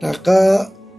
টাকা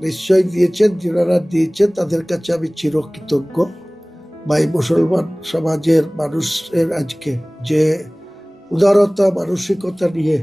নিশ্চয় দিয়েছেন, যারা দিয়েছেন, তাদের কাছে আমি চিরকৃতজ্ঞ। বা এই মুসলমান সমাজের মানুষের আজকে যে উদারতা, মানসিকতা নিয়ে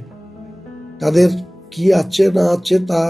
তাদের কি আছে, না আছে, তা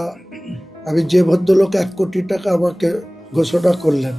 আমি যে ভদ্রলোক এক কোটি টাকা আমাকে ঘোষণা করলেন,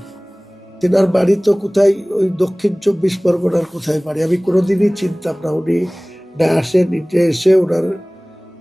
তেনার বাড়ি তো কোথায়? ওই দক্ষিণ চব্বিশ পরগনার কোথায় বাড়ি? আমি কোনোদিনই চিনতাম না। উনি না আসে নিচে এসে ওনার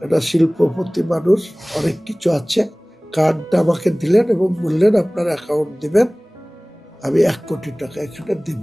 একটা শিল্পপতি মানুষ, অনেক কিছু আছে। কার্ডটা আমাকে দিলেন এবং বললেন, আপনার অ্যাকাউন্ট দিবেন, আমি এক কোটি টাকা এখানে দিব।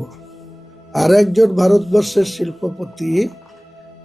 আর একজন ভারতবর্ষের শিল্পপতি,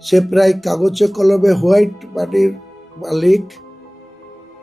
সে প্রায় কাগজে কলমে হোয়াইট মানির মালিক,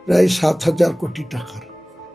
প্রায় সাত হাজার কোটি টাকার।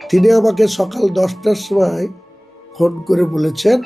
তিনি আমাকে সকাল দশটার সময় ফোন করে বলেছেন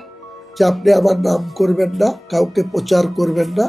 যে, আপনি আমার নাম করবেন না, কাউকে প্রচার করবেন না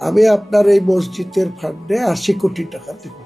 আমি আপনার এই মসজিদের ফান্ডে আশি কোটি টাকা দেব।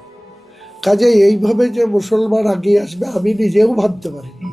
কাজে এইভাবে যে মুসলমান আগিয়ে আসবে, আমি নিজেও ভাবতে পারিনি।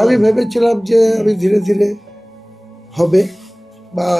আমি ভেবেছিলাম যে আমি ধীরে ধীরে হবে বা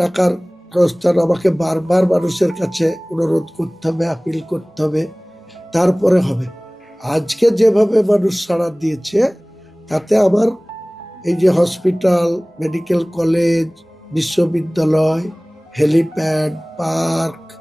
টাকার প্রস্থান আমাকে বারবার মানুষের কাছে অনুরোধ করতে হবে, আপিল করতে হবে, তারপরে হবে। আজকে যেভাবে মানুষ সাড়া দিয়েছে, তাতে আমার এই যে হসপিটাল, মেডিকেল কলেজ, বিশ্ববিদ্যালয় হেলিপ্যাড, পার্ক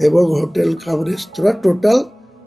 এবং হোটেল কাম রেস্তোরাঁ টোটাল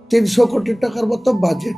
তিনশো কোটি টাকার মতো বাজেট।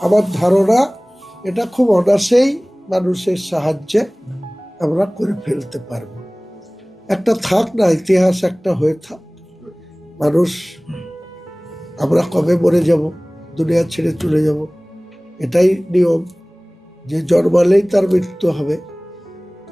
আমার ধারণা, এটা খুব অনাসেই মানুষের সাহায্যে আমরা করে ফেলতে পারব। একটা থাক না, ইতিহাস একটা হয়ে থাক। মানুষ, আমরা কবে মরে যাব? দুনিয়া ছেড়ে চলে যাব। এটাই নিয়ম। যে জন্মালেই তার মৃত্যু হবে।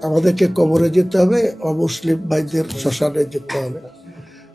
আমাদেরকে কবরে যেতে হবে, অমুসলিম ভাইদের শ্মশানে যেতে হবে।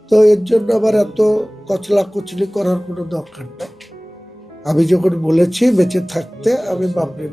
তো এর জন্য আমার এত কচলা কচলি করার কোনো দরকার নেই। আমি যখন বলেছি বেঁচে থাকতে আমি বাপরে